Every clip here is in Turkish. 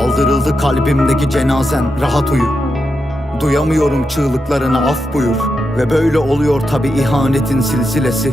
Kaldırıldı kalbimdeki cenazen. Rahat uyu. Duyamıyorum çığlıklarına af buyur. Ve böyle oluyor tabi ihanetin silsilesi.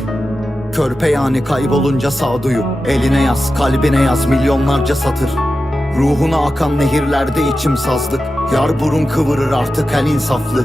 Körpe yani kaybolunca sağduyu. Eline yaz kalbine yaz milyonlarca satır. Ruhuna akan nehirlerde içim sazlık. Yar burun kıvırır artık el insaflı.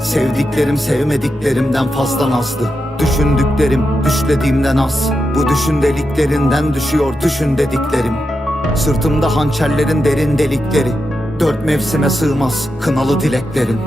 Sevdiklerim sevmediklerimden fazla nazlı. Düşündüklerim düşlediğimden az. Bu düşün deliklerinden düşüyor düşün dediklerim Sırtımda hançerlerin derin delikleri. Dört mevsime sığmaz kınalı dileklerim.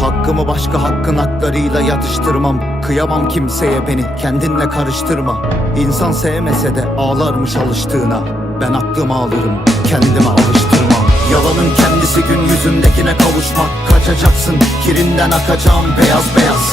Hakkımı başka hakkın haklarıyla yatıştırmam. Kıyamam kimseye beni kendinle karıştırma. İnsan sevmese de ağlarmış alıştığına. Ben aklımı alırım kendime alıştırmam. Yalanın kendisi gün yüzündekine kavuşmak. Kaçacaksın kirinden akacağım beyaz beyaz.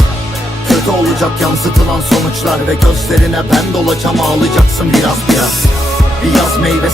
Kötü olacak yansıtılan sonuçlar Ve gözlerine ben dolacağım ağlayacaksın biraz biraz. bir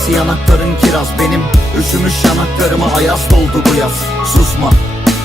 meyvesi yanakların kiraz benim? Üşümüş yanaklarıma ayaz doldu bu yaz. Susma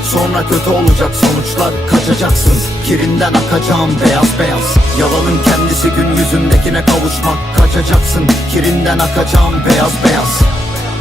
Sonra kötü olacak sonuçlar. Kaçacaksın kirinden akacağım beyaz beyaz. Yalanın kendisi gün yüzündekine kavuşmak. Kaçacaksın kirinden akacağım beyaz beyaz.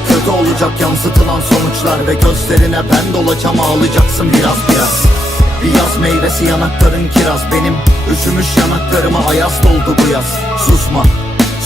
Kötü olacak yansıtılan sonuçlar Ve gözlerine ben dolacağım ağlayacaksın biraz biraz. Bir yaz meyvesi yanakların kiraz benim. Üşümüş yanaklarıma ayaz doldu bu yaz. Susma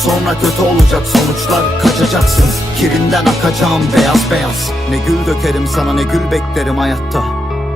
Sonra kötü olacak sonuçlar Kaçacaksın. Kirinden akacağım beyaz beyaz. Ne gül dökerim sana ne gül beklerim hayatta.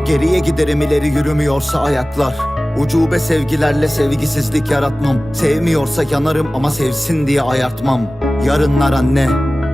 Geriye giderim ileri yürümüyorsa ayaklar. Ucube sevgilerle sevgisizlik yaratmam. Sevmiyorsa yanarım ama sevsin diye ayartmam. Yarınlar anne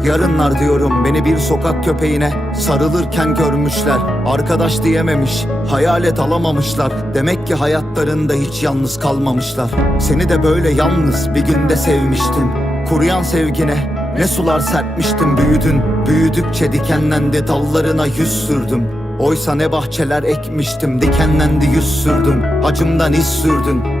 Yarınlar diyorum beni bir sokak köpeğine. Sarılırken görmüşler Arkadaş diyememiş, hayalet alamamışlar. Demek ki hayatlarında hiç yalnız kalmamışlar. Seni de böyle yalnız bir günde sevmiştim. Kuruyan sevgine ne sular serpmiştim büyüdün. Büyüdükçe dikenlendi dallarına yüz sürdüm Oysa ne bahçeler ekmiştim dikenlendi yüz sürdüm. Acımdan iz sürdün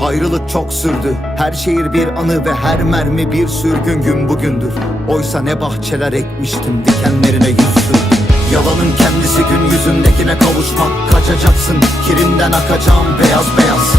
ayrılık çok sürdü. Her şehir bir anı ve her mermi bir sürgün gün bugündür. Oysa ne bahçeler ekmiştim dikenlerine yüz sürdüm. Yalanın kendisi gün yüzündekine kavuşmak Kaçacaksın. Kirinden akacağım beyaz beyaz.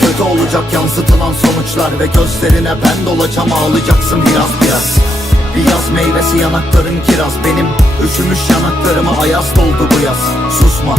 Kötü olacak yansıtılan sonuçlar Ve gözlerine ben dolacağım ağlayacaksın biraz biraz. bir yaz meyvesi yanakların kiraz benim. Üşümüş yanaklarıma ayaz doldu bu yaz. Susma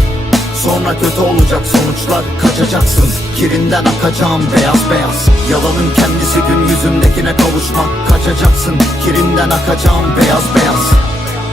Sonra kötü olacak sonuçlar. Kaçacaksın kirinden akacağım beyaz beyaz. Yalanın kendisi gün yüzündekine kavuşmak. Kaçacaksın kirinden akacağım beyaz beyaz.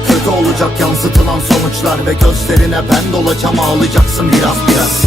Kötü olacak yansıtılan sonuçlar Ve gözlerine ben dolacağım ağlayacaksın biraz biraz.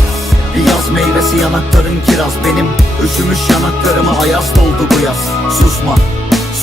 Bir yaz meyvesi yanakların kiraz benim. Üşümüş yanaklarıma ayaz doldu bu yaz. Susma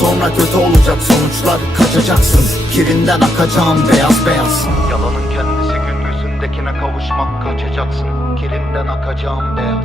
Sonra kötü olacak sonuçlar Kaçacaksın. Kirinden akacağım beyaz beyaz. Yalanın kendisi gün yüzündekine kavuşmak Kaçacaksın. Kirinden akacağım beyaz.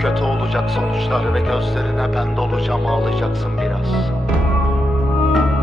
Kötü olacak sonuçlar ve gözlerine ben dolacağım ağlayacaksın biraz.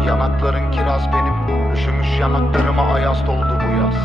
Yanakların kiraz benim Üşümüş yanaklarıma ayaz doldu bu yaz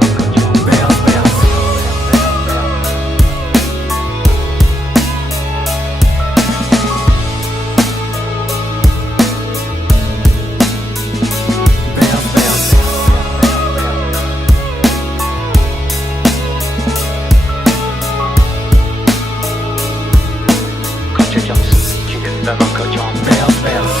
Michael John